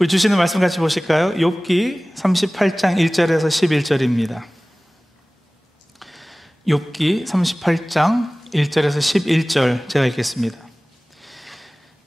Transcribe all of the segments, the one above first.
우리 주시는 말씀 같이 보실까요? 욥기 38장 1절에서 11절입니다. 욥기 38장 1절에서 11절 제가 읽겠습니다.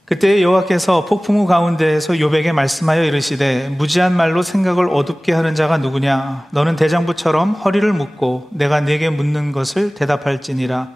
그때 여호와께서 폭풍우 가운데에서 욥에게 말씀하여 이르시되 무지한 말로 생각을 어둡게 하는 자가 누구냐 너는 대장부처럼 허리를 묶고 내가 네게 묻는 것을 대답할지니라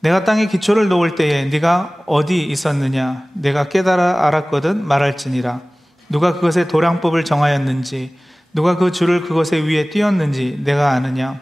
내가 땅에 기초를 놓을 때에 네가 어디 있었느냐 내가 깨달아 알았거든 말할지니라 누가 그것의 도량법을 정하였는지, 누가 그 줄을 그것의 위에 띄었는지 내가 아느냐?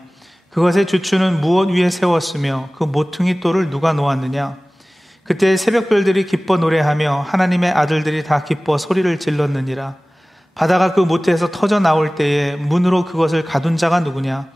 그것의 주추는 무엇 위에 세웠으며 그 모퉁이 돌을 누가 놓았느냐? 그때 새벽별들이 기뻐 노래하며 하나님의 아들들이 다 기뻐 소리를 질렀느니라. 바다가 그 모태에서 터져 나올 때에 문으로 그것을 가둔 자가 누구냐?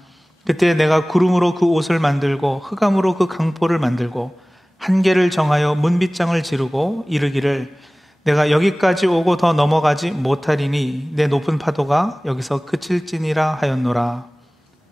그때 내가 구름으로 그 옷을 만들고 흑암으로 그 강포를 만들고 한계를 정하여 문빗장을 지르고 이르기를 내가 여기까지 오고 더 넘어가지 못하리니 내 높은 파도가 여기서 그칠지니라 하였노라.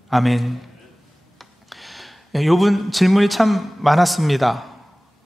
아멘. 요분 예, 질문이 참 많았습니다.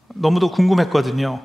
너무도 궁금했거든요.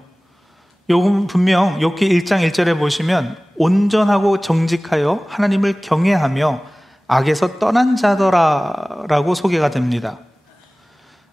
요분 분명 욥기 1장 1절에 보시면 온전하고 정직하여 하나님을 경외하며 악에서 떠난 자더라라고 소개가 됩니다.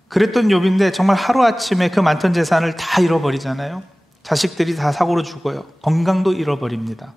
그랬던 욥인데 정말 하루아침에 그 많던 재산을 다 잃어버리잖아요. 자식들이 다 사고로 죽어요. 건강도 잃어버립니다.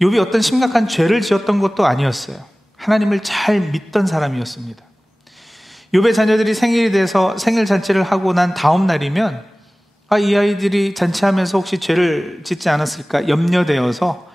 욥이 어떤 심각한 죄를 지었던 것도 아니었어요. 하나님을 잘 믿던 사람이었습니다. 욥의 자녀들이 생일이 돼서 생일 잔치를 하고 난 다음 날이면 아, 이 아이들이 잔치하면서 혹시 죄를 짓지 않았을까 염려되어서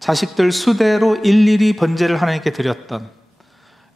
자식들 수대로 일일이 번제를 하나님께 드렸던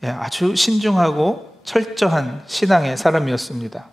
예, 아주 신중하고 철저한 신앙의 사람이었습니다.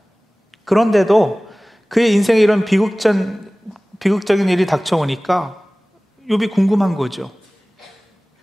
그런데도 그의 인생에 이런 비극전, 비극적인 일이 닥쳐오니까 욥이 궁금한 거죠.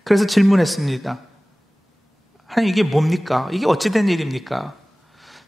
그래서 질문했습니다. 하나님 이게 뭡니까? 이게 어찌된 일입니까?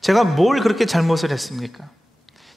제가 뭘 그렇게 잘못을 했습니까?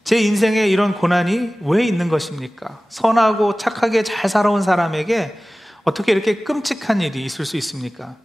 제 인생에 이런 고난이 왜 있는 것입니까? 선하고 착하게 잘 살아온 사람에게 어떻게 이렇게 끔찍한 일이 있을 수 있습니까?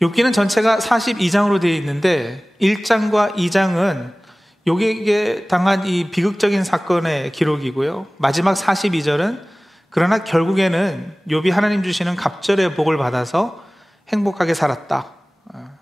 욥기는 전체가 42장으로 되어 있는데 1장과 2장은 요게 당한 이 비극적인 사건의 기록이고요. 마지막 42절은 그러나 결국에는 욥이 하나님 주시는 갑절의 복을 받아서 행복하게 살았다. 어,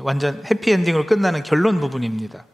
완전 해피엔딩으로 끝나는 결론 부분입니다.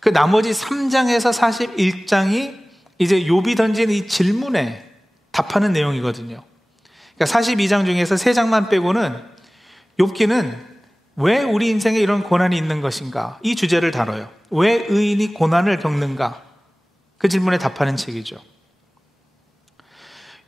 그 나머지 3장에서 41장이 이제 욥이 던진 이 질문에 답하는 내용이거든요. 그러니까 42장 중에서 3장만 빼고는 욥기는 왜 우리 인생에 이런 고난이 있는 것인가? 이 주제를 다뤄요. 왜 의인이 고난을 겪는가? 그 질문에 답하는 책이죠.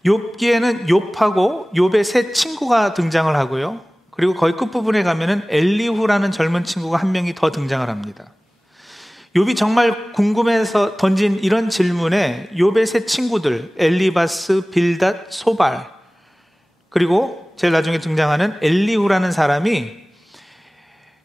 욥기에는 욥하고 욥의 세 친구가 등장을 하고요. 그리고 거의 끝부분에 가면은 엘리후라는 젊은 친구가 한 명이 더 등장을 합니다. 욥이 정말 궁금해서 던진 이런 질문에 욥의 세 친구들 엘리바스, 빌닷, 소발 그리고 제일 나중에 등장하는 엘리후라는 사람이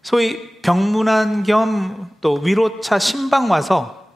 소위 병문안 겸 또 위로차 신방 와서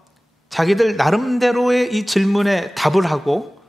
자기들 나름대로의 이 질문에 답을 하고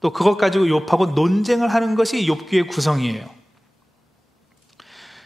또 그것 가지고 욥하고 논쟁을 하는 것이 욥기의 구성이에요.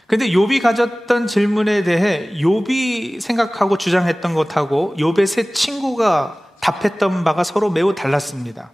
근데 욥이 가졌던 질문에 대해 욥이 생각하고 주장했던 것하고 욥의 세 친구가 답했던 바가 서로 매우 달랐습니다.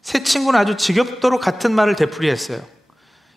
세 친구는 아주 지겹도록 같은 말을 되풀이했어요.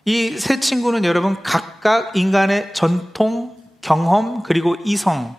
이 세 친구는 여러분 각각 인간의 전통, 경험, 그리고 이성을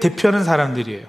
대표하는 사람들이에요.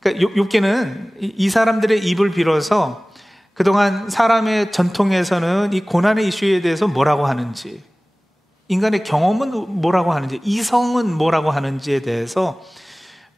그러니까 욥기는 이 사람들의 입을 빌어서 그동안 사람의 전통에서는 이 고난의 이슈에 대해서 뭐라고 하는지, 인간의 경험은 뭐라고 하는지, 이성은 뭐라고 하는지에 대해서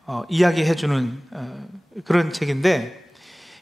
어, 이야기해주는 어, 그런 책인데,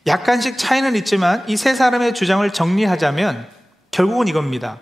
약간씩 차이는 있지만 이 세 사람의 주장을 정리하자면 결국은 이겁니다.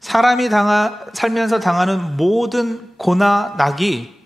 사람이 당하, 살면서 당하는 모든 고나 낙이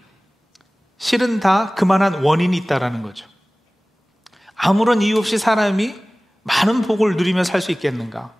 실은 다 그만한 원인이 있다라는 거죠. 아무런 이유 없이 사람이 많은 복을 누리며 살 수 있겠는가?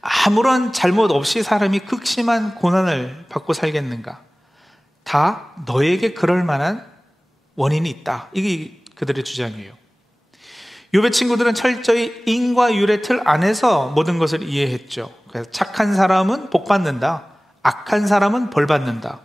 아무런 잘못 없이 사람이 극심한 고난을 받고 살겠는가? 다 너에게 그럴 만한 원인이 있다. 이게 그들의 주장이에요. 유배 친구들은 철저히 인과 율의 틀 안에서 모든 것을 이해했죠. 그래서 착한 사람은 복 받는다. 악한 사람은 벌 받는다.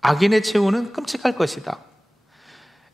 악인의 최후는 끔찍할 것이다.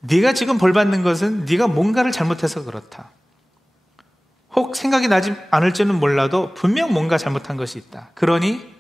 네가 지금 벌 받는 것은 네가 뭔가를 잘못해서 그렇다. 혹 생각이 나지 않을지는 몰라도 분명 뭔가 잘못한 것이 있다. 그러니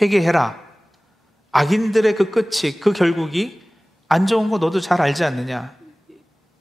회개해라. 악인들의 그 끝이, 그 결국이 안 좋은 거 너도 잘 알지 않느냐.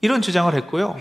이런 주장을 했고요.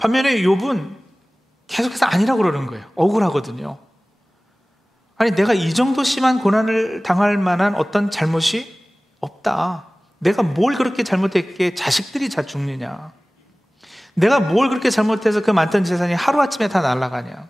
반면에 욥은 계속해서 아니라고 그러는 거예요. 억울하거든요. 아니, 내가 이 정도 심한 고난을 당할 만한 어떤 잘못이 없다. 내가 뭘 그렇게 잘못했기에 자식들이 다 죽느냐. 내가 뭘 그렇게 잘못해서 그 많던 재산이 하루아침에 다 날아가냐.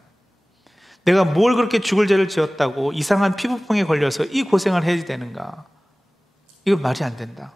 내가 뭘 그렇게 죽을 죄를 지었다고 이상한 피부병에 걸려서 이 고생을 해야 되는가. 이건 말이 안 된다.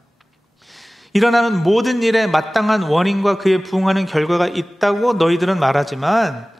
일어나는 모든 일에 마땅한 원인과 그에 부응하는 결과가 있다고 너희들은 말하지만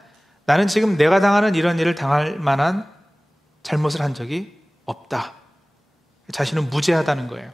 나는 지금 내가 당하는 이런 일을 당할 만한 잘못을 한 적이 없다. 자신은 무죄하다는 거예요.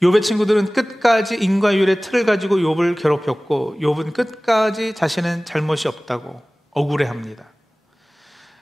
욥의 친구들은 끝까지 인과율의 틀을 가지고 욥을 괴롭혔고 욥은 끝까지 자신은 잘못이 없다고 억울해합니다.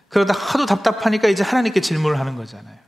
그러다 하도 답답하니까 이제 하나님께 질문을 하는 거잖아요.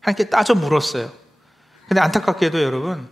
하나님께 따져 물었어요. 근데 안타깝게도 여러분,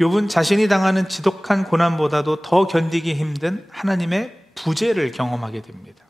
욥은 자신이 당하는 지독한 고난보다도 더 견디기 힘든 하나님의 부재를 경험하게 됩니다.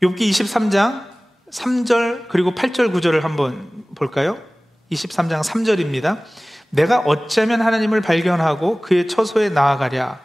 욥기 23장 3절 그리고 8절 9절을 한번 볼까요? 23장 3절입니다. 내가 어쩌면 하나님을 발견하고 그의 처소에 나아가랴.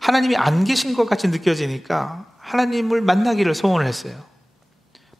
하나님이 안 계신 것 같이 느껴지니까 하나님을 만나기를 소원을 했어요.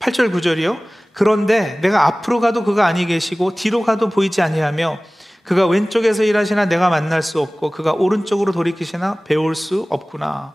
8절 9절이요. 그런데 내가 앞으로 가도 그가 아니 계시고 뒤로 가도 보이지 아니하며 그가 왼쪽에서 일하시나 내가 만날 수 없고 그가 오른쪽으로 돌이키시나 배울 수 없구나.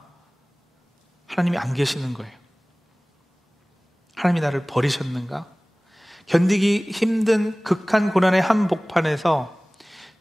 하나님이 안 계시는 거예요. 하나님이 나를 버리셨는가? 견디기 힘든 극한 고난의 한 복판에서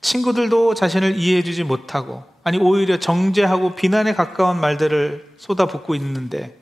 친구들도 자신을 이해해주지 못하고, 아니, 오히려 정죄하고 비난에 가까운 말들을 쏟아붓고 있는데,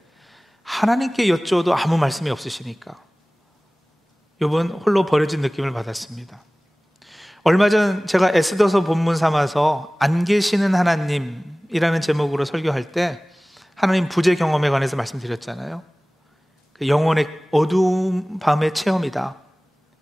하나님께 여쭈어도 아무 말씀이 없으시니까, 요번 홀로 버려진 느낌을 받았습니다. 얼마 전 제가 에스더서 본문 삼아서 안 계시는 하나님이라는 제목으로 설교할 때 하나님 부재 경험에 관해서 말씀드렸잖아요. 그 영혼의 어두운 밤의 체험이다.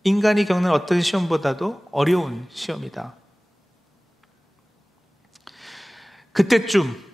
인간이 겪는 어떤 시험보다도 어려운 시험이다. 그때쯤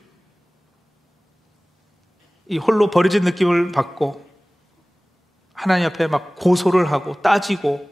이 홀로 버려진 느낌을 받고 하나님 앞에 막 고소를 하고 따지고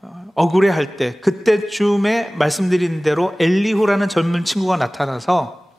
어, 억울해 할 때, 그때쯤에 말씀드린 대로 엘리후라는 젊은 친구가 나타나서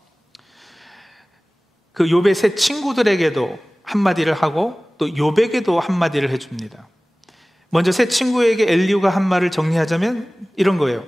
그 욥의 세 친구들에게도 한마디를 하고 또 욥에게도 한마디를 해줍니다. 먼저 새 친구에게 엘리우가 한 말을 정리하자면 이런 거예요.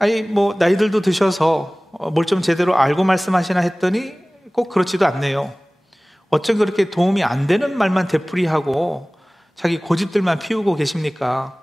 아니 뭐 나이들도 드셔서 어, 뭘좀 제대로 알고 말씀하시나 했더니 꼭 그렇지도 않네요. 어쩜 그렇게 도움이 안 되는 말만 되풀이하고 자기 고집들만 피우고 계십니까?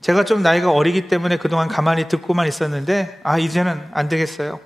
제가 좀 나이가 어리기 때문에 그동안 가만히 듣고만 있었는데 아 이제는 안 되겠어요.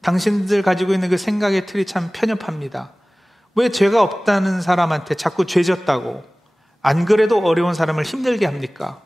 당신들 가지고 있는 그 생각의 틀이 참 편협합니다. 왜 죄가 없다는 사람한테 자꾸 죄 졌다고 안 그래도 어려운 사람을 힘들게 합니까?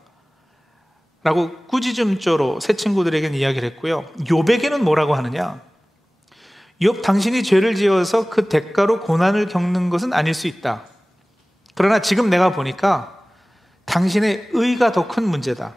라고 꾸짖음조로 새 친구들에게는 이야기를 했고요. 욥에게는 뭐라고 하느냐? 욥 당신이 죄를 지어서 그 대가로 고난을 겪는 것은 아닐 수 있다. 그러나 지금 내가 보니까 당신의 의가 더 큰 문제다.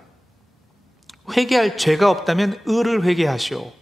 회개할 죄가 없다면 의를 회개하시오.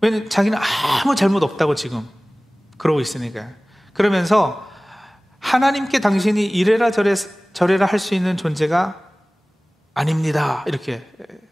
왜냐면 자기는 아무 잘못 없다고 지금 그러고 있으니까. 그러면서 하나님께 당신이 이래라 저래, 저래라 할 수 있는 존재가 아닙니다. 이렇게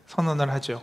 선언을 하죠.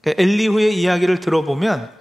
그러니까 엘리후의 이야기를 들어보면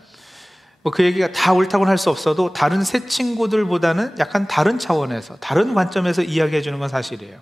뭐 그 얘기가 다 옳다고는 할 수 없어도 다른 새 친구들보다는 약간 다른 차원에서 다른 관점에서 이야기해 주는 건 사실이에요.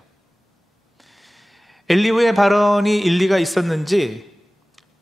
엘리후의 발언이 일리가 있었는지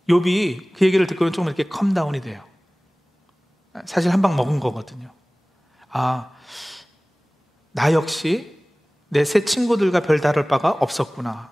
욥이 그 얘기를 듣고는 조금 이렇게 calm down이 돼요. 사실 한 방 먹은 거거든요. 아, 나 역시 내 세 친구들과 별 다를 바가 없었구나.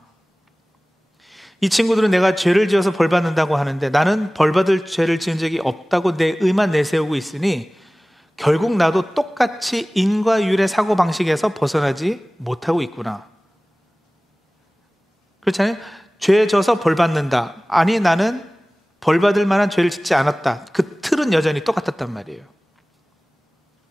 이 친구들은 내가 죄를 지어서 벌 받는다고 하는데 나는 벌 받을 죄를 지은 적이 없다고 내 의만 내세우고 있으니 결국 나도 똑같이 인과율의 사고 방식에서 벗어나지 못하고 있구나. 그렇잖아요. 죄 져서 벌 받는다. 아니 나는 벌 받을 만한 죄를 짓지 않았다. 그 틀은 여전히 똑같았단 말이에요.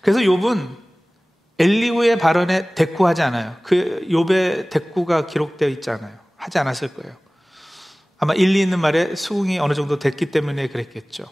그래서 욥은 엘리우의 발언에 대꾸하지 않아요. 그 욥의 대꾸가 기록되어 있지 않아요. 하지 않았을 거예요. 아마 일리 있는 말에 수긍이 어느 정도 됐기 때문에 그랬겠죠.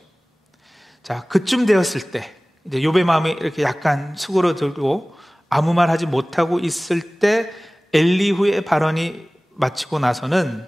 자, 그쯤 되었을 때, 이제 욥의 마음이 이렇게 약간 수그러들고 아무 말 하지 못하고 있을 때 엘리후의 발언이 마치고 나서는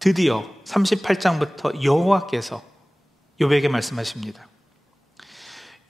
드디어 38장부터 여호와께서 욥에게 말씀하십니다.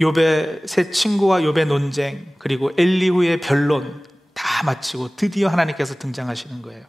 욥의 새 친구와 욥의 논쟁 그리고 엘리후의 변론 다 마치고 드디어 하나님께서 등장하시는 거예요.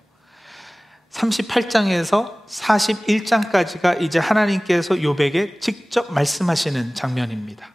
38장에서 41장까지가 이제 하나님께서 욥에게 직접 말씀하시는 장면입니다.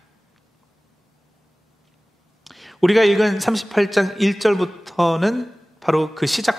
우리가 읽은 38장 1절부터는 바로 그 시작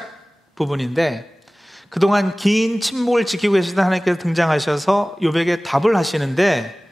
부분인데 그동안 긴 침묵을 지키고 계시던 하나님께서 등장하셔서 욥에게 답을 하시는데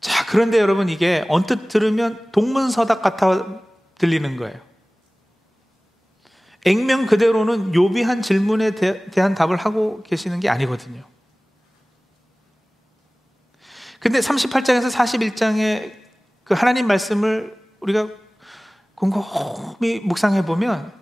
자, 그런데 여러분 이게 언뜻 들으면 동문서답 같아 들리는 거예요. 액면 그대로는 요비한 질문에 대, 한 답을 하고 계시는 게 아니거든요. 근데 38장에서 41장의 그 하나님 말씀을 우리가 곰곰이 묵상해 보면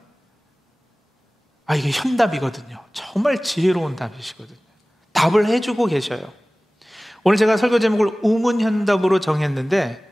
아 이게 현답이거든요. 정말 지혜로운 답이시거든요. 답을 해주고 계셔요. 오늘 제가 설교 제목을 우문현답으로 정했는데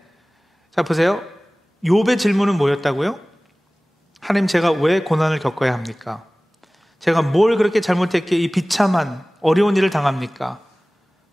자 보세요. 욥의 질문은 뭐였다고요? 하나님 제가 왜 고난을 겪어야 합니까? 제가 뭘 그렇게 잘못했기에 이 비참한 어려운 일을 당합니까?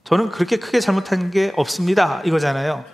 저는 그렇게 크게 잘못한 게 없습니다. 이거잖아요.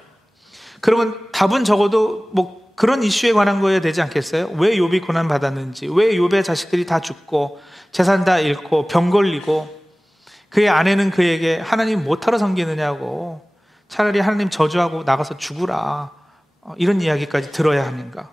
그러면 답은 적어도 뭐 그런 이슈에 관한 거여야 되지 않겠어요? 왜 욥이 고난 받았는지, 왜 욥의 자식들이 다 죽고 재산 다 잃고 병 걸리고 그의 아내는 그에게 하나님 못하러 섬기느냐고 차라리 하나님 저주하고 나가서 죽으라 어, 이런 이야기까지 들어야 하는가?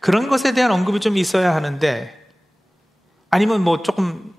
그런 것에 대한 언급이 좀 있어야 하는데 아니면 뭐 조금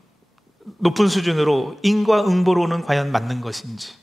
높은 수준으로 인과 응보로는 과연 맞는 것인지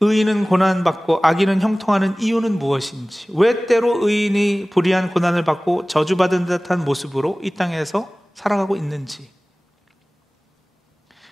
의인은 고난받고 악인은 형통하는 이유는 무엇인지 왜 때로 의인이 불의한 고난을 받고 저주받은 듯한 모습으로 이 땅에서 살아가고 있는지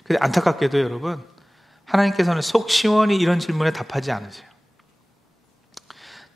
근데 안타깝게도 여러분 하나님께서는 속 시원히 이런 질문에 답하지 않으세요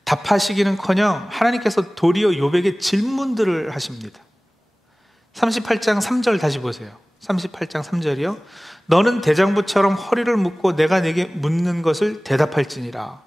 답하시기는 커녕 하나님께서 도리어 욥에게 질문들을 하십니다. 38장 3절 다시 보세요. 38장 3절이요. 너는 대장부처럼 허리를 묶고 내가 내게 묻는 것을 대답할지니라.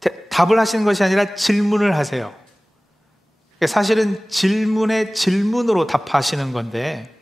대, 답을 하시는 것이 아니라 질문을 하세요. 사실은 질문의 질문으로 답하시는 건데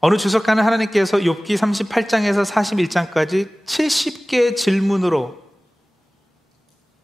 어느 주석가는 하나님께서 욥기 38장에서 41장까지 70개의 질문으로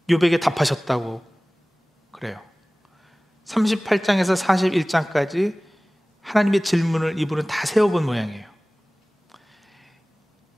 욥에게 답하셨다고 그래요. 38장에서 41장까지 하나님의 질문을 이분은 다 세워본 모양이에요.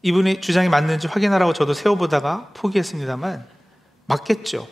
이분의 주장이 맞는지 확인하라고 저도 세워보다가 포기했습니다만 맞겠죠.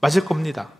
맞을 겁니다.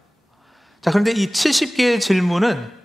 자, 그런데 이 70개의 질문은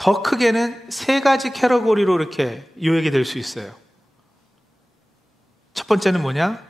더 크게는 세 가지 캐러고리로 이렇게 요약이 될 수 있어요. 첫 번째는 뭐냐?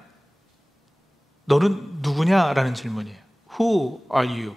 너는 누구냐 라는 질문이에요. Who are you?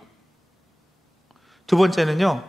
두 번째는요.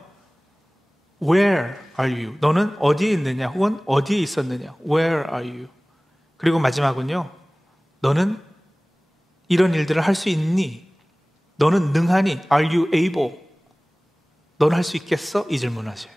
Where are you? 너는 어디에 있느냐? 혹은 어디에 있었느냐? Where are you? 그리고 마지막은요. 너는 이런 일들을 할 수 있니? 너는 능하니? Are you able? 너는 할 수 있겠어? 이 질문을 하셔요.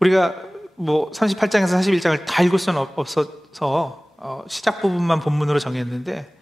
우리가 뭐 38장에서 41장을 다 읽을 수는 없어서 어, 시작 부분만 본문으로 정했는데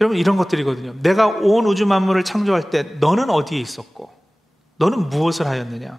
여러분 이런 것들이거든요. 내가 온 우주 만물을 창조할 때 너는 어디에 있었고 너는 무엇을 하였느냐?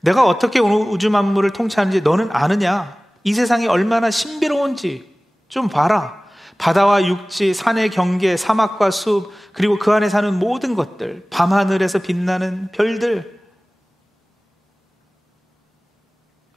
내가 어떻게 온 우주 만물을 통치하는지 너는 아느냐? 이 세상이 얼마나 신비로운지 좀 봐라. 바다와 육지, 산의 경계, 사막과 숲, 그리고 그 안에 사는 모든 것들, 밤하늘에서 빛나는 별들.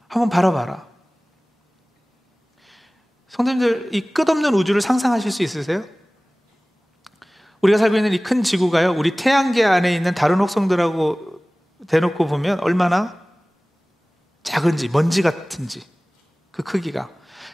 한번 바라봐라. 성도님들, 이 끝없는 우주를 상상하실 수 있으세요? 우리가 살고 있는 이 큰 지구가요, 우리 태양계 안에 있는 다른 혹성들하고 대놓고 보면 얼마나 작은지, 먼지 같은지, 그 크기가.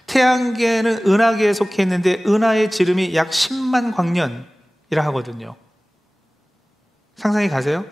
태양계는 은하계에 속해 있는데 은하의 지름이 약 10만 광년이라 하거든요. 상상이 가세요?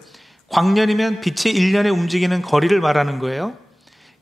광년이면 빛이 1년에 움직이는 거리를 말하는 거예요.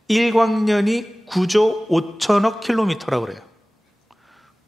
1광년이 9조 5천억 킬로미터라고 그래요.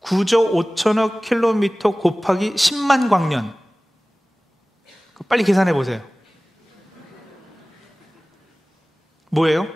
9조 5천억 킬로미터 곱하기 10만 광년. 빨리 계산해 보세요. 뭐예요?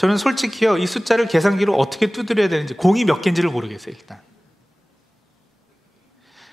저는 솔직히요, 이 숫자를 계산기로 어떻게 두드려야 되는지, 공이 몇 개인지를 모르겠어요, 일단.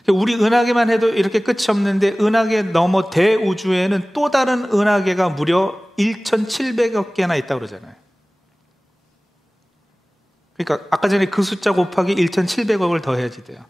우리 은하계만 해도 이렇게 끝이 없는데, 은하계 넘어 대우주에는 또 다른 은하계가 무려 1,700여 개나 있다고 그러잖아요. 그러니까 아까 전에 그 숫자 곱하기 1,700억을 더해야지 돼요.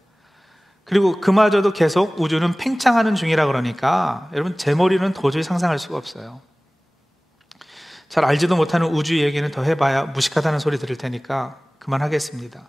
그리고 그마저도 계속 우주는 팽창하는 중이라 그러니까 여러분 제 머리는 도저히 상상할 수가 없어요. 잘 알지도 못하는 우주 얘기는 더 해봐야 무식하다는 소리 들을 테니까 그만하겠습니다.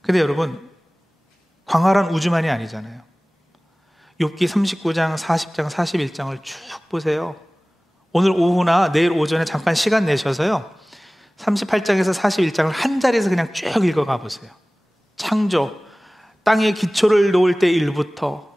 근데 여러분 광활한 우주만이 아니잖아요. 욥기 39장, 40장, 41장을 쭉 보세요. 오늘 오후나 내일 오전에 잠깐 시간 내셔서요. 38장에서 41장을 한 자리에서 그냥 쭉 읽어가 보세요. 창조, 땅의 기초를 놓을 때 일부터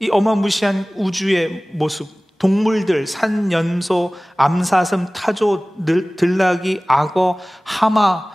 이 어마무시한 우주의 모습, 동물들, 산, 연소, 암사슴, 타조, 들나귀, 악어, 하마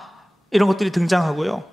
이런 것들이 등장하고요.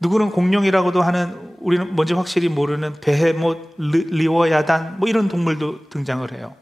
누구는 공룡이라고도 하는 우리는 뭔지 확실히 모르는 베헤못, 리워야단 뭐 이런 동물도 등장을 해요.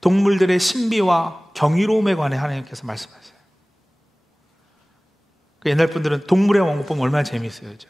동물들의 신비와 경이로움에 관해 하나님께서 말씀하세요. 그 옛날 분들은 동물의 왕국 보면 얼마나 재미있어요. 그죠?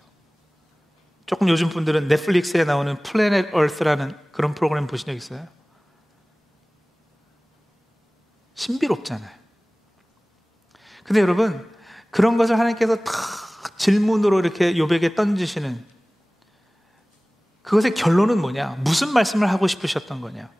조금 요즘 분들은 넷플릭스에 나오는 플래닛 얼스라는 그런 프로그램 보신 적 있어요? 신비롭잖아요. 근데 여러분, 그런 것을 하나님께서 다 질문으로 이렇게 요백에 던지시는 그것의 결론은 뭐냐? 무슨 말씀을 하고 싶으셨던 거냐?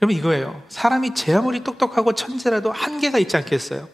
여러분 이거예요. 사람이 제 아무리 똑똑하고 천재라도 한계가 있지 않겠어요?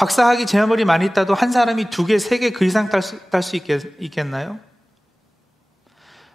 박사학위 제 아무리 많이 따도 한 사람이 두 개, 세 개 그 이상 딸 수, 딸 수 있겠나요?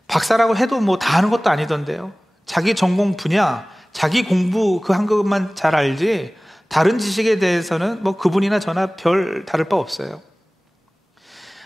박사라고 해도 뭐 다 하는 것도 아니던데요. 자기 전공 분야, 자기 공부 그 한 것만 잘 알지 다른 지식에 대해서는 뭐 그분이나 저나 별 다를 바 없어요.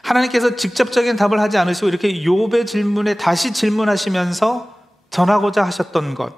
하나님께서 직접적인 답을 하지 않으시고 이렇게 욥의 질문에 다시 질문하시면서 전하고자 하셨던 것,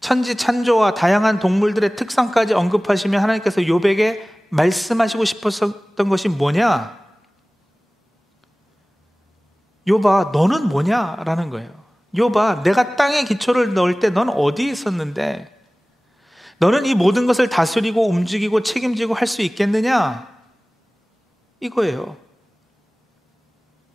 천지 찬조와 다양한 동물들의 특성까지 언급하시며 하나님께서 욥에게 말씀하시고 싶었던 것이 뭐냐? 욥아, 너는 뭐냐 라는 거예요. 욥아, 내가 땅에 기초를 넣을 때 넌 어디 있었는데? 너는 이 모든 것을 다스리고 움직이고 책임지고 할 수 있겠느냐? 이거예요.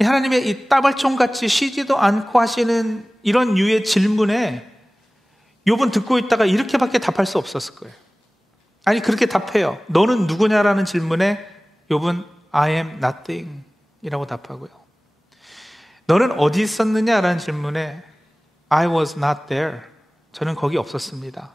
하나님의 이 따발총 같이 쉬지도 않고 하시는 이런 유의 질문에 욥은 듣고 있다가 이렇게밖에 답할 수 없었을 거예요. 아니 그렇게 답해요. 너는 누구냐라는 질문에 욥은 I am nothing 이라고 답하고요. 너는 어디 있었느냐라는 질문에 I was not there. 저는 거기 없었습니다.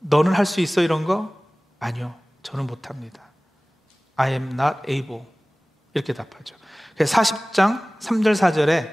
너는 할 수 있어 이런 거? 아니요. 저는 못 합니다. I am not able. 이렇게 답하죠. 40장 3절 4절에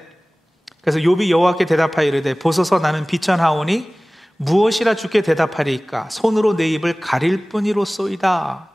그래서 욥이 여호와께 대답하여 이르되 보소서 나는 비천하오니 무엇이라 주께 대답하리까 손으로 내 입을 가릴 뿐이로소이다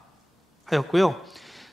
하였고요.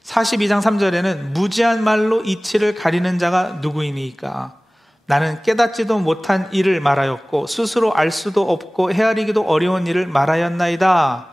42장 3절에는 무지한 말로 이치를 가리는 자가 누구이니까 나는 깨닫지도 못한 일을 말하였고 스스로 알 수도 없고 헤아리기도 어려운 일을 말하였나이다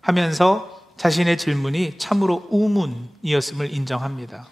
하면서 자신의 질문이 참으로 우문이었음을 인정합니다.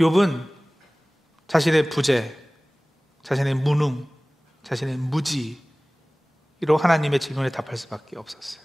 욥은 자신의 부재, 자신의 무능, 자신의 무지로 하나님의 질문에 답할 수밖에 없었어요.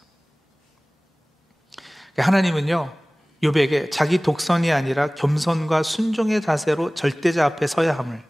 그러니까 하나님은요, 욥에게 자기 독선이 아니라 겸손과 순종의 자세로 절대자 앞에 서야 함을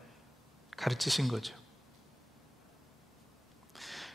가르치신 거죠.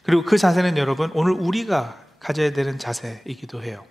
그리고 그 자세는 여러분, 오늘 우리가 가져야 되는 자세이기도 해요.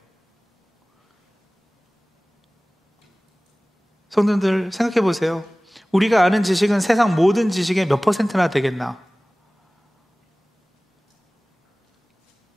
성도들 생각해 보세요. 우리가 아는 지식은 세상 모든 지식의 몇 퍼센트나 되겠나?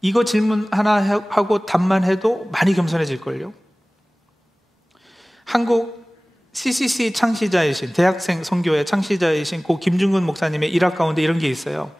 이거 질문 하나 하고 답만 해도 많이 겸손해질걸요? 한국 CCC 창시자이신, 대학생 선교회 창시자이신 고 김중근 목사님의 일학 가운데 이런 게 있어요.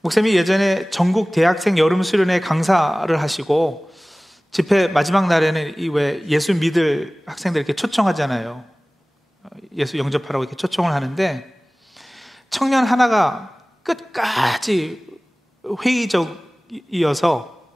목사님이 예전에 전국 대학생 여름 수련회 강사를 하시고 집회 마지막 날에는 이 왜 예수 믿을 학생들 이렇게 초청하잖아요. 예수 영접하라고 이렇게 초청을 하는데 청년 하나가 끝까지 회의적 이어서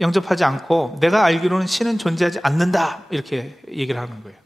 영접하지 않고 내가 알기로는 신은 존재하지 않는다 이렇게 얘기를 하는 거예요.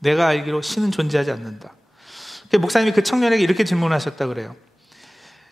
내가 알기로 신은 존재하지 않는다. 목사님이 그 청년에게 이렇게 질문하셨다 그래요.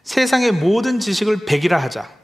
세상의 모든 지식을 백이라 하자.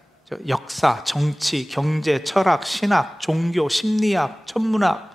역사, 정치, 경제, 철학, 신학, 종교, 심리학, 천문학,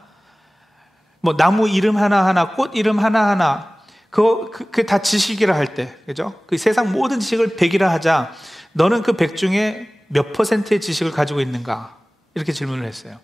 뭐 나무 이름 하나 하나, 꽃 이름 하나 하나, 그거, 그, 그 다 지식이라 할 때, 그죠? 그 세상 모든 지식을 백이라 하자. 너는 그백 중에 몇 퍼센트의 지식을 가지고 있는가? 이렇게 질문을 했어요.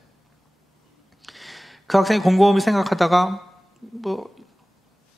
그 학생이 곰곰이 생각하다가, 뭐,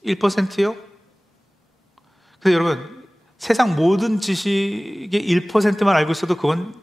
1%요? 그래서 여러분, 세상 모든 지식의 1%만 알고 있어도 그건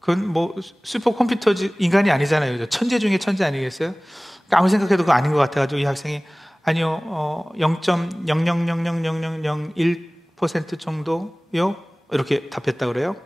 그건 뭐 슈퍼컴퓨터 인간이 아니잖아요. 천재 중에 천재 아니겠어요? 그러니까 아무 생각해도 그거 아닌 것 같아가지고 이 학생이 아니요, 어, 0.0000001% 정도 요? 이렇게 답했다 그래요.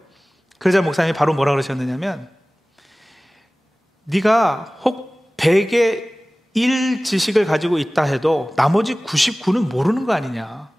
그러자 목사님이 바로 뭐라 그러셨느냐면 네가 혹 100의 1 지식을 가지고 있다 해도 나머지 99는 모르는 거 아니냐.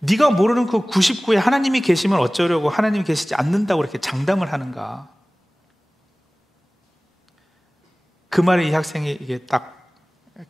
네가 모르는 그 99에 하나님이 계시면 어쩌려고 하나님이 계시지 않는다고 이렇게 장담을 하는가? 그 말에 이 학생이 이게 딱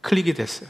클릭이 됐어요.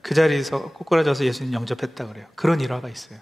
그 자리에서 꼬꾸라져서 예수님 영접했다 그래요. 그런 일화가 있어요.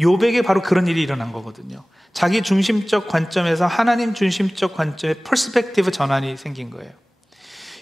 욥에게 바로 그런 일이 일어난 거거든요. 자기 중심적 관점에서 하나님 중심적 관점의 perspective 전환이 생긴 거예요.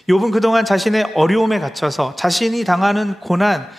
욥은 그동안 자신의 어려움에 갇혀서 자신이 당하는 고난,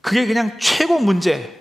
그게 그냥 최고 문제였고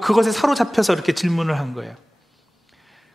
그것에 사로잡혀서 이렇게 질문을 한 거예요.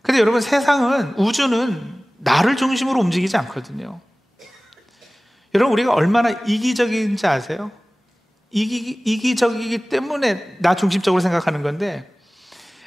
근데 여러분 세상은 우주는 나를 중심으로 움직이지 않거든요. 여러분 우리가 얼마나 이기적인지 아세요? 이기, 이기적이기 때문에 나 중심적으로 생각하는 건데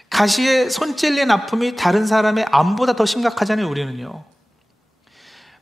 가시에 손 찔린 아픔이 다른 사람의 암보다 더 심각하잖아요, 우리는요.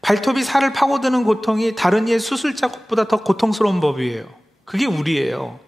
발톱이 살을 파고드는 고통이 다른 이의 수술 자국보다 더 고통스러운 법이에요. 그게 우리예요.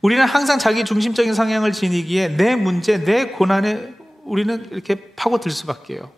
우리는 항상 자기 중심적인 성향을 지니기에 내 문제, 내 고난에 우리는 이렇게 파고들 수밖에요.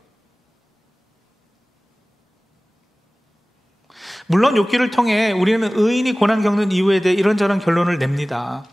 물론 욕기를 통해 우리는 의인이 고난 겪는 이유에 대해 이런저런 결론을 냅니다.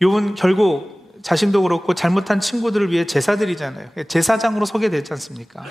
욕은 결국 자신도 그렇고 잘못한 친구들을 위해 제사드리잖아요. 제사장으로 서게 되지 않습니까?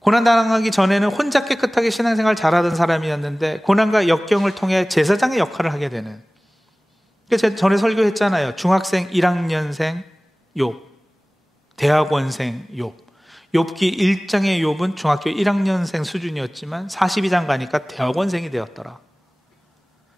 고난 당하기 전에는 혼자 깨끗하게 신앙생활 잘하던 사람이었는데 고난과 역경을 통해 제사장의 역할을 하게 되는. 제가 전에 설교했잖아요. 중학생 1학년생 욥, 대학원생 욥. 욥기 1장의 욥은 중학교 1학년생 수준이었지만 42장 가니까 대학원생이 되었더라.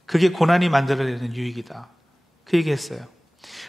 그게 고난이 만들어내는 유익이다. 그 얘기했어요.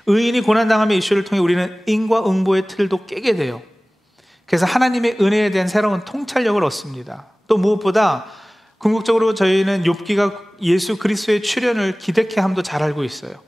의인이 고난당함의 이슈를 통해 우리는 인과 응보의 틀도 깨게 돼요. 그래서 하나님의 은혜에 대한 새로운 통찰력을 얻습니다. 또 무엇보다 궁극적으로 저희는 욥기가 예수 그리스도의 출현을 기대케 함도 잘 알고 있어요.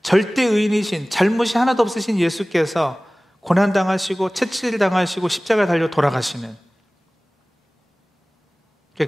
절대 의인이신 잘못이 하나도 없으신 예수께서 고난 당하시고 채찍 당하시고 십자가 달려 돌아가시는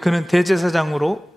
그는 대제사장으로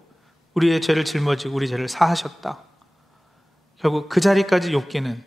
우리의 죄를 짊어지고 우리 죄를 사하셨다. 결국 그 자리까지 욥기는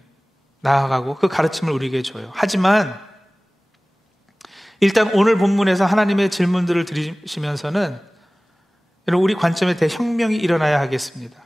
나아가고 그 가르침을 우리에게 줘요. 하지만 일단 오늘 본문에서 하나님의 질문들을 여러분 우리 관점에 대혁명이 일어나야 하겠습니다.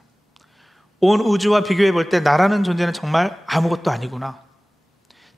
온 우주와 비교해 볼 때 나라는 존재는 정말 아무것도 아니구나.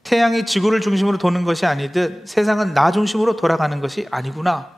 태양이 지구를 중심으로 도는 것이 아니듯 세상은 나 중심으로 돌아가는 것이 아니구나.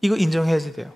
이거 인정해야지 돼요.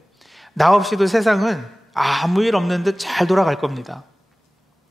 나 없이도 세상은 아무 일 없는 듯 잘 돌아갈 겁니다.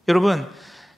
여러분,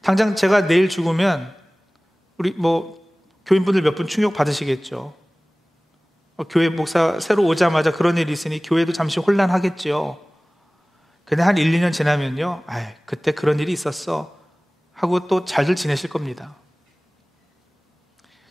당장 제가 내일 죽으면 우리 뭐 교인분들 몇 분 충격 받으시겠죠. 어, 교회 목사 새로 오자마자 그런 일이 있으니 교회도 잠시 혼란하겠죠. 근데 한 1, 2년 지나면요. 아 그때 그런 일이 있었어. 하고 또 잘들 지내실 겁니다.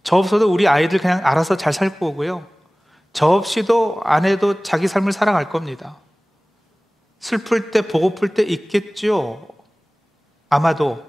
저 없어도 우리 아이들 그냥 알아서 잘살 거고요. 저 없이도 아내도 자기 삶을 살아갈 겁니다. 슬플 때, 보고플 때 있겠죠. 아마도.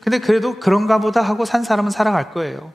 근데 그래도 그런가 보다 하고 산 사람은 살아갈 거예요.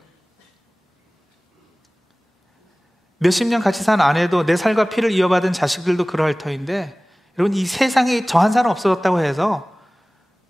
몇십 년 같이 산 아내도 내 살과 피를 이어받은 자식들도 그러할 터인데, 여러분, 이 세상에 저 한 사람 없어졌다고 해서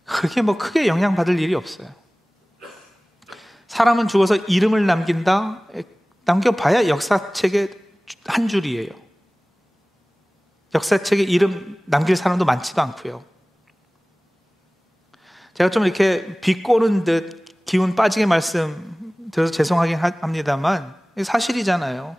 그게 뭐 크게 영향받을 일이 없어요. 사람은 죽어서 이름을 남긴다? 남겨봐야 역사책의 한 줄이에요. 역사책에 이름 남길 사람도 많지도 않고요. 제가 좀 이렇게 비꼬는 듯 기운 빠지게 말씀 들어서 죄송하긴 합니다만 사실이잖아요.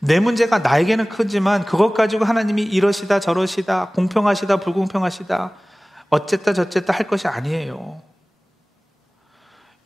내 문제가 나에게는 크지만 그것 가지고 하나님이 이러시다 저러시다 공평하시다 불공평하시다 어쨌다 저쨌다 할 것이 아니에요.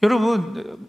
여러분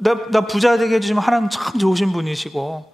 나, 나 부자 되게 해주시면 하나님 참 좋으신 분이시고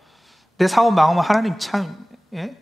내 사업 망하면 하나님 참 예?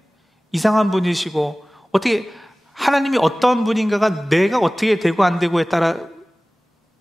이상한 분이시고 어떻게 하나님이 어떤 분인가가 내가 어떻게 되고 안 되고에 따라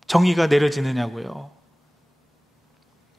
정의가 내려지느냐고요.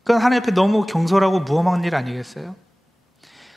그건 하나님 앞에 너무 경솔하고 무험한 일 아니겠어요?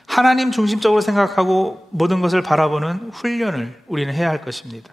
하나님 중심적으로 생각하고 모든 것을 바라보는 훈련을 우리는 해야 할 것입니다.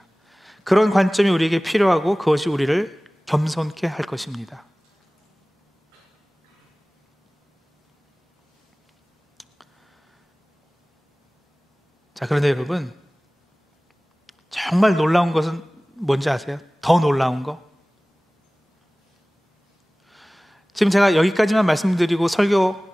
그런 관점이 우리에게 필요하고 그것이 우리를 겸손케 할 것입니다. 자, 그런데 여러분, 정말 놀라운 것은 뭔지 아세요? 더 놀라운 거? 지금 제가 여기까지만 말씀드리고 설교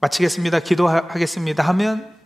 마치겠습니다. 기도하겠습니다. 하면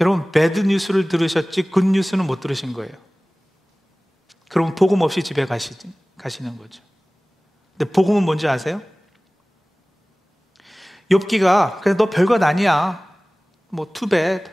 여러분 bad news를 들으셨지 good news는 못 들으신 거예요. 그럼 복음 없이 집에 가시지 가시는 거죠. 근데 복음은 뭔지 아세요? 욥기가 그래 너 별것 아니야. 뭐 too bad.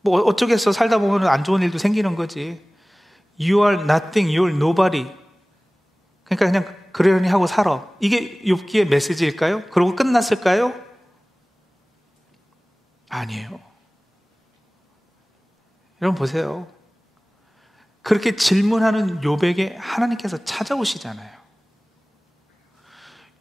뭐 어쩌겠어. 살다 보면 안 좋은 일도 생기는 거지. You are nothing, you are nobody. 그러니까 그냥 그러려니 하고 살아. 이게 욥기의 메시지일까요? 그러고 끝났을까요? 아니에요. 여러분 보세요. 그렇게 질문하는 욥에게 하나님께서 찾아오시잖아요.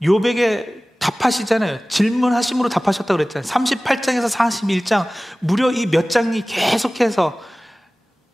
욥에게 답하시잖아요. 질문하심으로 답하셨다고 그랬잖아요. 38장에서 41장 무려 이 몇 장이 계속해서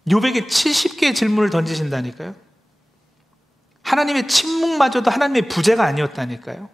욥에게 70개의 질문을 던지신다니까요. 하나님의 침묵마저도 하나님의 부재가 아니었다니까요.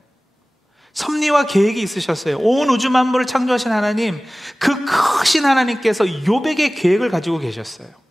섭리와 계획이 있으셨어요. 온 우주 만물을 창조하신 하나님, 그 크신 하나님께서 요백의 계획을 가지고 계셨어요.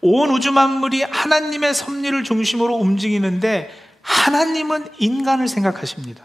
온 우주 만물이 하나님의 섭리를 중심으로 움직이는데 하나님은 인간을 생각하십니다.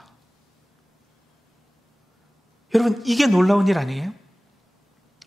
여러분, 이게 놀라운 일 아니에요?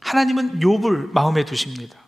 하나님은 욥을 마음에 두십니다.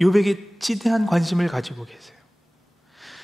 요백에 지대한 관심을 가지고 계세요.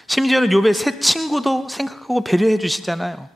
심지어는 요배 새 친구도 생각하고 배려해 주시잖아요.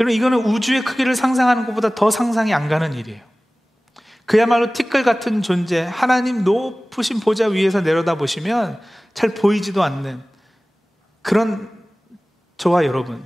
여러분, 이거는 우주의 크기를 상상하는 것보다 더 상상이 안 가는 일이에요. 그야말로 티끌 같은 존재, 하나님 높으신 보좌 위에서 내려다 보시면 잘 보이지도 않는 그런 저와 여러분,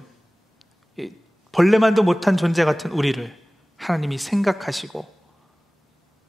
벌레만도 못한 존재 같은 우리를 하나님이 생각하시고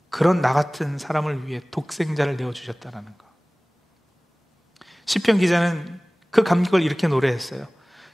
그런 나 같은 사람을 위해 독생자를 내어 주셨다라는 거. 시편 기자는 그 감격을 이렇게 노래했어요.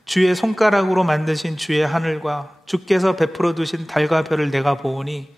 주의 손가락으로 만드신 주의 하늘과 주께서 베풀어 두신 달과 별을 내가 보오니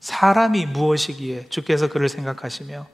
사람이 무엇이기에 주께서 그를 생각하시며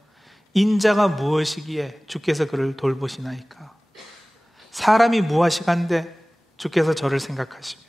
인자가 무엇이기에 주께서 그를 돌보시나이까. 사람이 무엇이간데 주께서 저를 생각하시며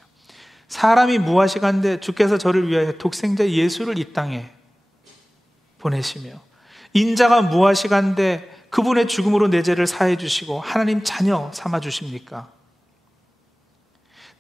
사람이 무하시간데 주께서 저를 위하여 독생자 예수를 이 땅에 보내시며 인자가 무하시간데 그분의 죽음으로 내 죄를 사해 주시고 하나님 자녀 삼아 주십니까?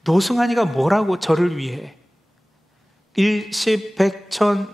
노승환이가 뭐라고 저를 위해 일십, 백 천,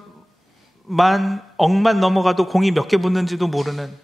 만, 억만 넘어가도 공이 몇 개 붙는지도 모르는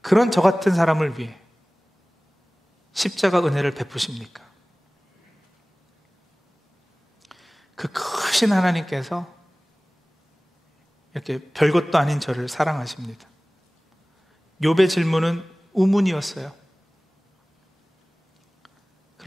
그런 저 같은 사람을 위해 십자가 은혜를 베푸십니까? 그 크신 하나님께서 이렇게 별것도 아닌 저를 사랑하십니다. 욥의 질문은 우문이었어요.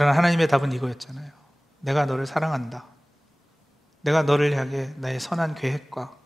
그러나 하나님의 답은 이거였잖아요. 내가 너를 사랑한다. 내가 너를 향해 나의 선한 계획과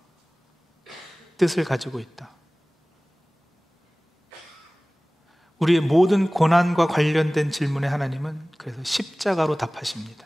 뜻을 가지고 있다. 우리의 모든 고난과 관련된 질문에 하나님은 그래서 십자가로 답하십니다.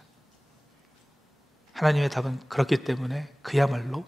하나님의 답은 그렇기 때문에 그야말로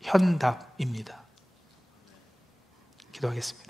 현답입니다. 기도하겠습니다.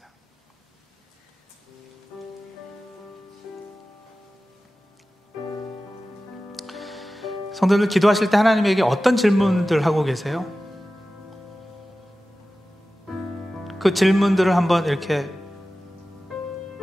성도들 기도하실 때 하나님에게 어떤 질문들 하고 계세요? 그 질문들을 한번 이렇게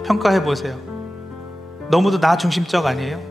평가해 보세요. 너무도 나 중심적 아니에요?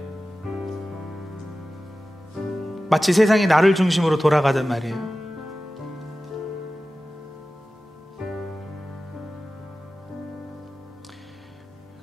마치 세상이 나를 중심으로 돌아가단 말이에요.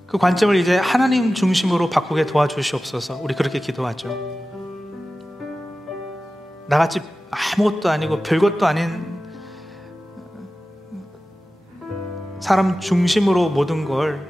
그 관점을 이제 하나님 중심으로 바꾸게 도와주시옵소서. 우리 그렇게 기도하죠. 나같이 아무것도 아니고 별것도 아닌 사람 중심으로 모든 걸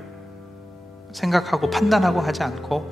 생각하고 판단하고 하지 않고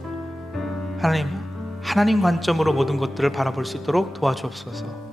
하나님, 하나님 관점으로 모든 것들을 바라볼 수 있도록 도와주옵소서.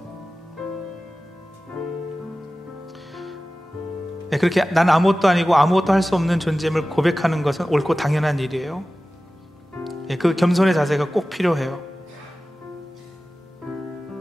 네, 그렇게 난 아무것도 아니고 아무것도 할 수 없는 존재임을 고백하는 것은 옳고 당연한 일이에요. 네, 그 겸손의 자세가 꼭 필요해요.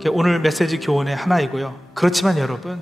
오늘 메시지 교훈의 하나이고요. 그렇지만 여러분,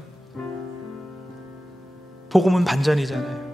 복음은 반전이잖아요.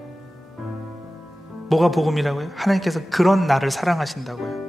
뭐가 복음이라고요? 하나님께서 그런 나를 사랑하신다고요.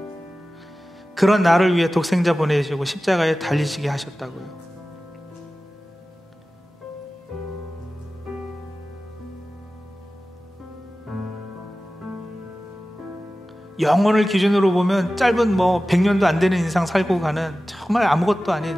그런 나를 위해 독생자 보내시고 십자가에 달리시게 하셨다고요. 영혼을 기준으로 보면 짧은 뭐 100년도 안 되는 인상 살고 가는 정말 아무것도 아닌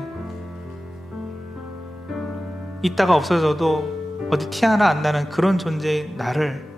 있다가 없어져도 어디 티 하나 안 나는 그런 존재인 나를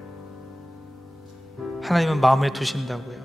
하나님은 마음에 두신다고요.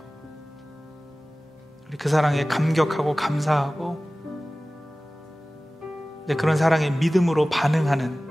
우리 그 사랑에 감격하고 감사하고 그런 사랑에 믿음으로 반응하는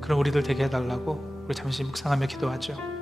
그런 우리들 되게 해달라고 우리 잠시 묵상하며 기도하죠.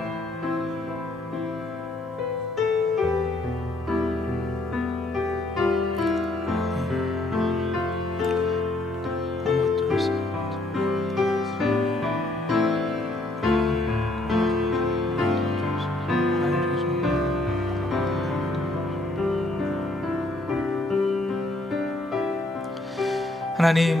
하나님,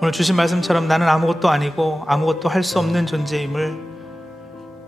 오늘 주신 말씀처럼 나는 아무것도 아니고 아무것도 할 수 없는 존재임을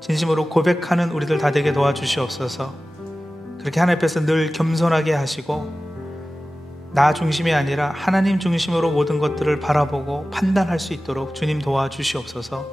진심으로 고백하는 우리들 다 되게 도와주시옵소서. 그렇게 하나님 앞에서 늘 겸손하게 하시고 나 중심이 아니라 하나님 중심으로 모든 것들을 바라보고 판단할 수 있도록 주님 도와주시옵소서.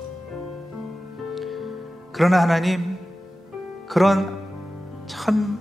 그러나 하나님, 그런 참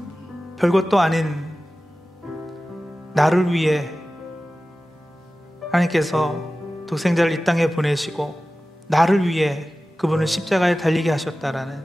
별것도 아닌 나를 위해 하나님께서 독생자를 이 땅에 보내시고 나를 위해 그분을 십자가에 달리게 하셨다라는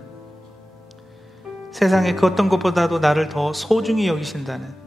세상에 그 어떤 것보다도 나를 더 소중히 여기신다는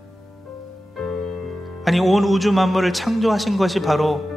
아니 온 우주 만물을 창조하신 것이 바로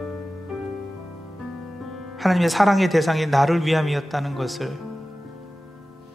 하나님의 사랑의 대상이 나를 위함이었다는 것을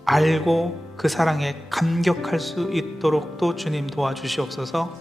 알고 그 사랑에 감격할 수 있도록 또 주님 도와주시옵소서.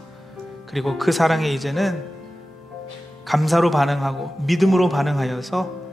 그리고 그 사랑에 이제는 감사로 반응하고 믿음으로 반응하여서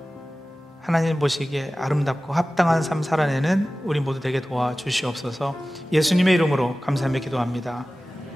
하나님 보시기에 아름답고 합당한 삶 살아내는 우리 모두 되게 도와주시옵소서 예수님의 이름으로 감사하며 기도합니다.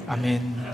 아멘.